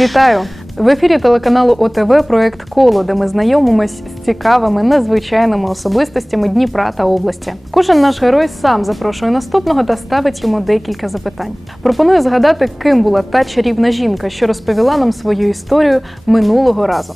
Вітаю! В ефірі телеканалу ОТВ проект Коло, де ми знайомимось з цікавими, незвичайними особистостями Дніпра та області. Кожен наш герой сам запрошує наступного та ставить йому декілька запитань. Пропоную згадати, ким була та чарівна жінка, що розповіла нам свою історію минулого разу.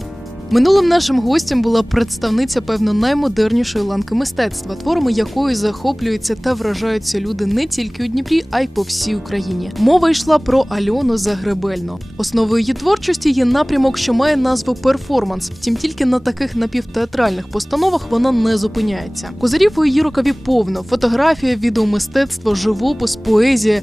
Минулим нашим гостем була представниця, певно, наймодернішої ланки мистецтва, творами якої захоплюються та вражаються люди не тільки у Дніпрі, а й по всій Україні. Мова йшла про Альону Загребельну. Основою її творчості є напрямок, що має назву перформанс. Втім, тільки на таких напівтеатральних постановах вона не зупиняється. Козирів у її рукаві повно: фотографія, відеомистецтво, живопис, поезія,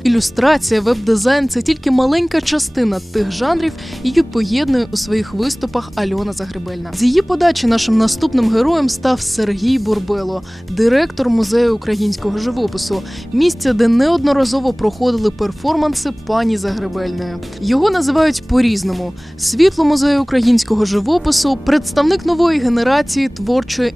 ілюстрація, веб-дизайн це тільки маленька частина тих жанрів, які поєднує у своїх виступах Альона Загребельна. З її подачі нашим наступним героєм став Сергій Бурбело, директор музею українського живопису, місця, де неодноразово проходили перформанси пані Загребельної. Його називають по-різному: світло музею українського живопису, представник нової генерації творчої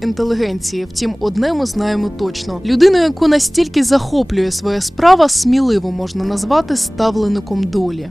інтелігенції. Втім, одне ми знаємо точно: людину, яку настільки захоплює своя справа, сміливо можна назвати ставлеником долі.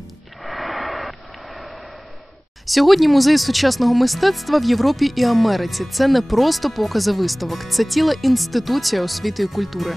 Сьогодні музей сучасного мистецтва в Європі і Америці це не просто покази виставок, це ціла інституція освіти і культури.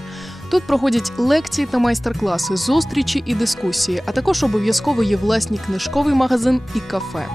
Тут проходять лекції та майстер-класи, зустрічі і дискусії, а також обов'язково є власні книжковий магазин і кафе.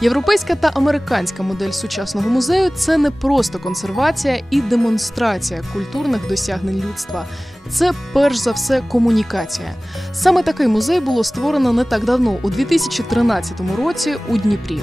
Європейська та американська модель сучасного музею це не просто консервація і демонстрація культурних досягнень людства. Це перш за все комунікація. Саме такий музей було створено не так давно, у 2013 році у Дніпрі.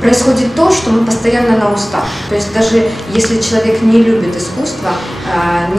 происходит то, что мы постоянно на устах. То есть если человек не любит искусство,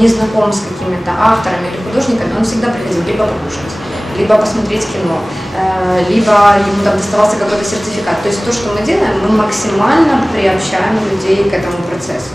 не знаком с какими-то авторами или художниками, он всегда приходил либо покушать, либо посмотреть кино, э, либо ему там доставался какой-то сертификат. То есть то, что мы делаем, мы максимально приобщаем людей к этому процессу.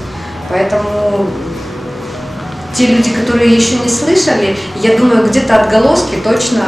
Поэтому те люди, которые еще не слышали, я думаю, где-то отголоски точно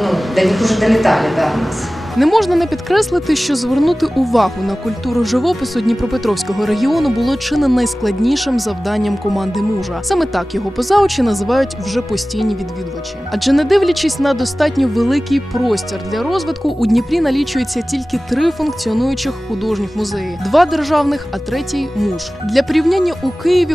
ну, до них уже долетали до нас. Не можна не підкреслити, що звернути увагу на культуру живопису Дніпропетровського регіону було чи не найскладнішим завданням команди мужа. Саме так його позаочі називають вже постійні відвідувачі. Адже не дивлячись на достатньо великий простір для розвитку, у Дніпрі налічується тільки три функціонуючих художніх музеї: два державних, а третій муж. Для порівняння у Києві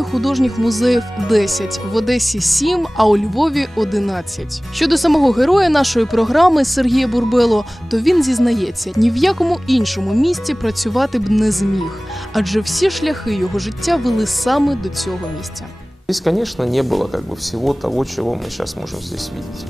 художніх музеїв 10, в Одесі 7, а у Львові 11. Щодо самого героя нашої програми Сергія Бурбело, то він зізнається, ні в якому іншому місці працювати б не зміг, адже всі шляхи його життя вели саме до цього місця. Здесь, конечно, не было как бы всего того, чего мы сейчас можем здесь видеть.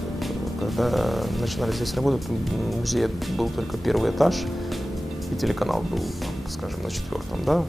Когда начинали здесь работать, в музее был только первый этаж, и телеканал был, там, скажем, на четвертом, да.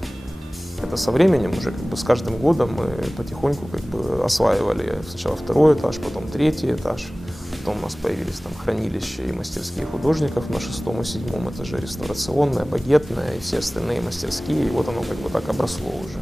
Это со временем уже как бы с каждым годом мы потихоньку как бы осваивали сначала второй этаж, потом третий этаж. Потом у нас появились там хранилища и мастерские художников на шестом и седьмом этаже, реставрационная, багетная и все остальные мастерские. И вот оно как бы так обросло уже.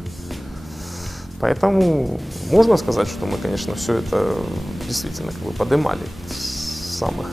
Поэтому можно сказать, что мы, конечно, все это действительно как бы подымали с самых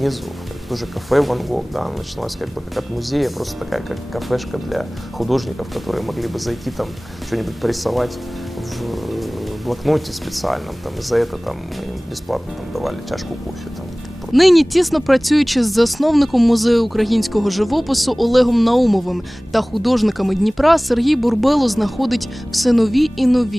низов. Тоже кафе Ван Гог, да, начиналось как бы как от музея, просто такая как кафешка для художников, которые могли бы зайти там что-нибудь порисовать в блокноте специальном, там, и за это там им бесплатно там давали чашку кофе. Там. Нині тісно працюючи з засновником музею українського живопису Олегом Наумовим та художниками Дніпра, Сергій Бурбело знаходить все нові і нові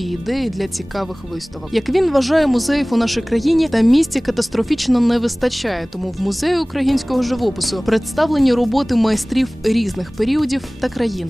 ідеї для цікавих виставок. Як він вважає, музеїв у нашій країні та місті катастрофічно не вистачає. Тому в музеї українського живопису представлені роботи майстрів різних періодів та країн.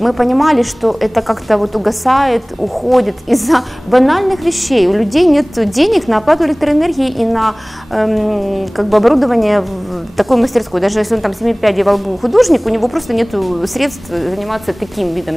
Мы понимали, что это как-то вот угасает, уходит из-за банальных вещей. У людей нет денег на оплату электроэнергии и на эм, как бы оборудование в такой мастерской. Даже если он там 7 пядей во лбу художник, у него просто нет средств заниматься таким видом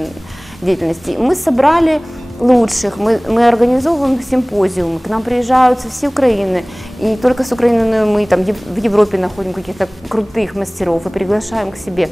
деятельности. Мы собрали лучших, мы, мы организовываем симпозиум, к нам приезжают со всей Украины, и только с Украины, мы там в Европе находим каких-то крутых мастеров и приглашаем к себе.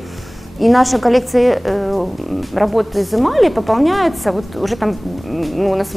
И наша коллекция э, работ из эмали пополняется, вот уже там, м, ну, у нас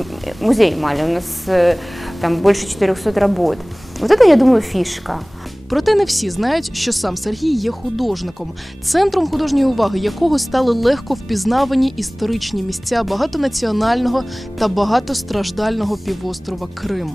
музей эмали, у нас э, там больше 400 работ. Вот это, я думаю, фишка. Проте не всі знають, що сам Сергій є художником, центром художньої уваги якого стали легко впізнавані історичні місця багатонаціонального та багатостраждального півострова Крим.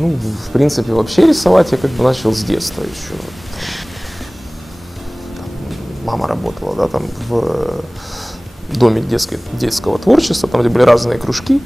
Ну, в принципе, вообще рисовать я как бы начал с детства еще. Мама работала, да, там в э, доме детской, детского творчества, там, где были разные кружки,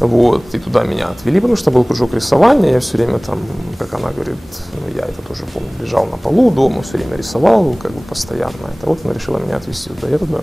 вот, и туда меня отвели, потому что был кружок рисования, я все время там, как она говорит, ну, я это тоже помню, лежал на полу дома, все время рисовал, как бы постоянно, это. Вот она решила меня отвезти туда, я туда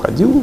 ходил,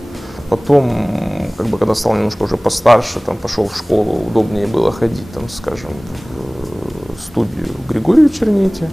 потом, как бы, когда стал немножко уже постарше, там, пошел в школу, удобнее было ходить, там, скажем, в студию Григорию Чернете,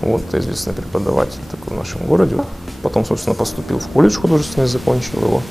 вот, известный преподаватель такой в нашем городе, потом, собственно, поступил в колледж художественный, закончил его,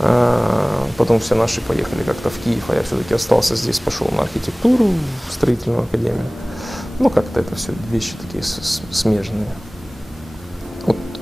а, Потом все наши поехали как-то в Киев, а я все-таки остался здесь, пошел на архитектуру в строительную академию. Ну, как-то это все вещи такие смежные.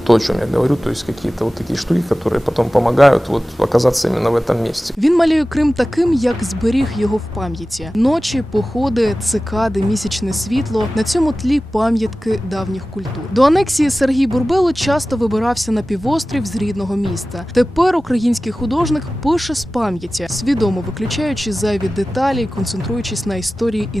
То, о чем я говорю, то есть какие-то вот такие штуки, которые потом помогают вот оказаться именно в этом месте. Він малює Крим таким, як зберіг його в пам'яті: ночі, походи, цикади, місячне світло. На цьому тлі пам'ятки давніх культур. До анексії Сергій Бурбело часто вибирався на півострів з рідного міста. Тепер український художник пише з пам'яті, свідомо виключаючи зайві деталі, і концентруючись на історії і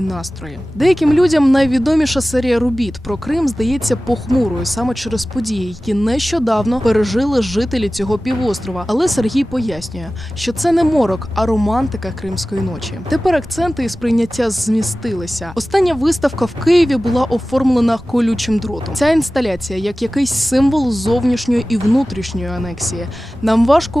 настрої. Деяким людям найвідоміша серія робіт про Крим здається похмурою саме через події, які нещодавно пережили жителі цього півострова. Але Сергій пояснює, що це не морок, а романтика кримської ночі. Тепер акценти і сприйняття змістилися. Остання виставка в Києві була оформлена колючим дротом. Ця інсталяція як якийсь символ зовнішньої і внутрішньої анексії. Нам важко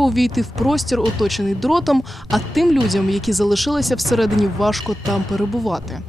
увійти в простір, оточений дротом, а тим людям, які залишилися всередині, важко там перебувати.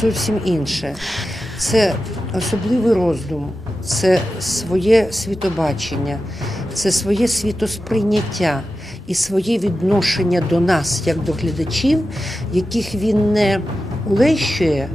зовсім інше. Це особливий роздум, це своє світобачення, це своє світосприйняття і своє відношення до нас, як до глядачів, яких він не улещує,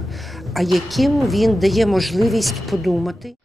а яким він дає можливість подумати.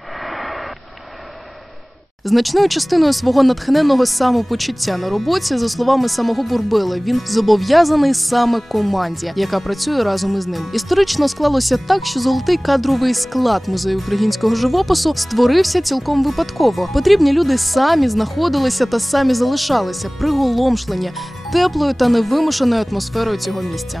Значною частиною свого натхненного самопочуття на роботі, за словами самого Бурбила, він зобов'язаний саме команді, яка працює разом із ним. Історично склалося так, що золотий кадровий склад музею українського живопису створився цілком випадково. Потрібні люди самі знаходилися та самі залишалися приголомшлені теплою та невимушеною атмосферою цього місця.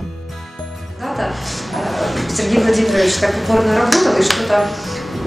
Сергей Владимирович так упорно работал и что-то,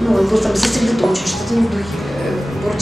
ну, он был там сосредоточен, что-то не в духе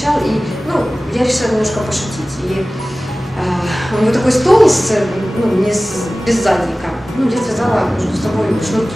бурчал. И, ну, я решила немножко пошутить. И э, у него такой стол, с, ну, не с, без задника. Ну, я связала между собой шнур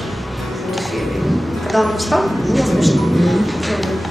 Когда он встал, было смешно.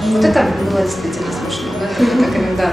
Вот это было действительно смешно. Как иногда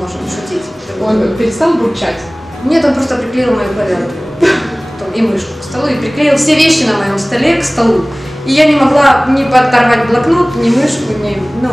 можем шутить. Он перестал бурчать. Нет, он просто приклеил мою потом и мышку к столу и приклеил все вещи на моем столе к столу. И я не могла ни подорвать блокнот, ни мышку, ни... Ну,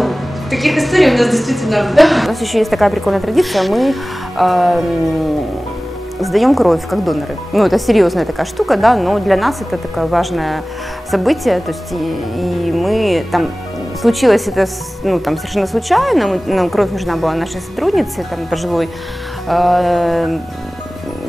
таких историй у нас действительно... У нас еще есть такая прикольная традиция. Мы эм, сдаем кровь как доноры. Ну, это серьезная такая штука, да, но для нас это такое важное событие. То есть и, и мы там случилось это ну, там, совершенно случайно. Мы- нам кровь нужна была нашей сотруднице, там, пожилой, э,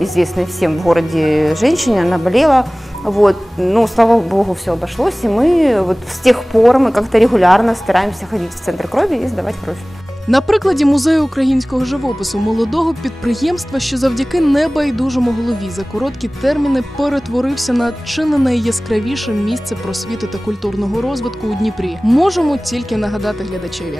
известной всем в городе женщине, она болела. Вот, ну, слава богу, все обошлось, и мы вот с тех пор мы как-то регулярно стараемся ходить в центр крови и сдавать кровь. На прикладі музею українського живопису молодого підприємства, що завдяки небайдужому голові за короткі терміни перетворився на чи не найяскравіше місце просвіти та культурного розвитку у Дніпрі, можемо тільки нагадати глядачеві.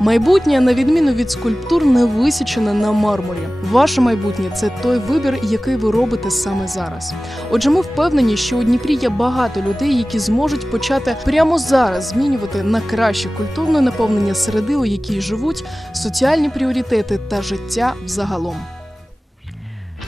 Майбутнє, на відміну від скульптур, не висічене на мармурі. Ваше майбутнє це той вибір, який ви робите саме зараз. Отже, ми впевнені, що у Дніпрі є багато людей, які зможуть почати прямо зараз змінювати на краще культурне наповнення середи, у якій живуть, соціальні пріоритети та життя взагалом.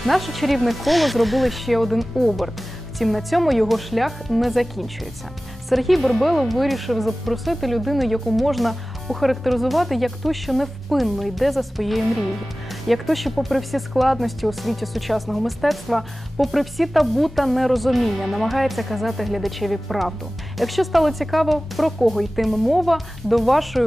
Наше чарівне коло зробило ще один оберт. Втім, на цьому його шлях не закінчується. Сергій Борбелов вирішив запросити людину, яку можна охарактеризувати як ту, що невпинно йде за своєю мрією, як то, що, попри всі складності у світі сучасного мистецтва, попри всі табу та нерозуміння, намагається казати глядачеві правду. Якщо стало цікаво, про кого йтиме мова, до вашої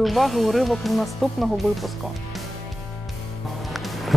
уваги уривок з наступного випуску.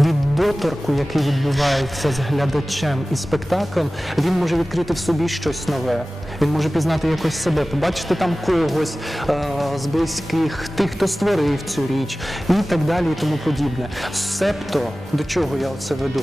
Від доторку, який відбувається з глядачем і спектаклем, він може відкрити в собі щось нове. Він може пізнати якось себе, побачити там когось е- з близьких, тих, хто створив цю річ, і так далі, і тому подібне. Себто, до чого я це веду?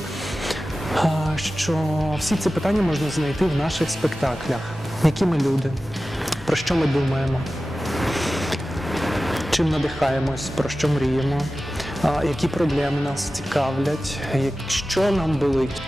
А, що всі ці питання можна знайти в наших спектаклях. Які ми люди, про що ми думаємо, чим надихаємось, про що мріємо, які проблеми нас цікавлять, що нам болить.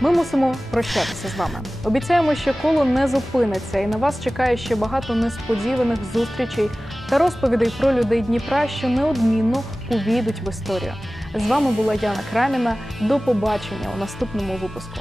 Ми мусимо прощатися з вами. Обіцяємо, що коло не зупиниться, і на вас чекає ще багато несподіваних зустрічей та розповідей про людей Дніпра, що неодмінно увійдуть в історію. З вами була Яна Краміна. До побачення у наступному випуску.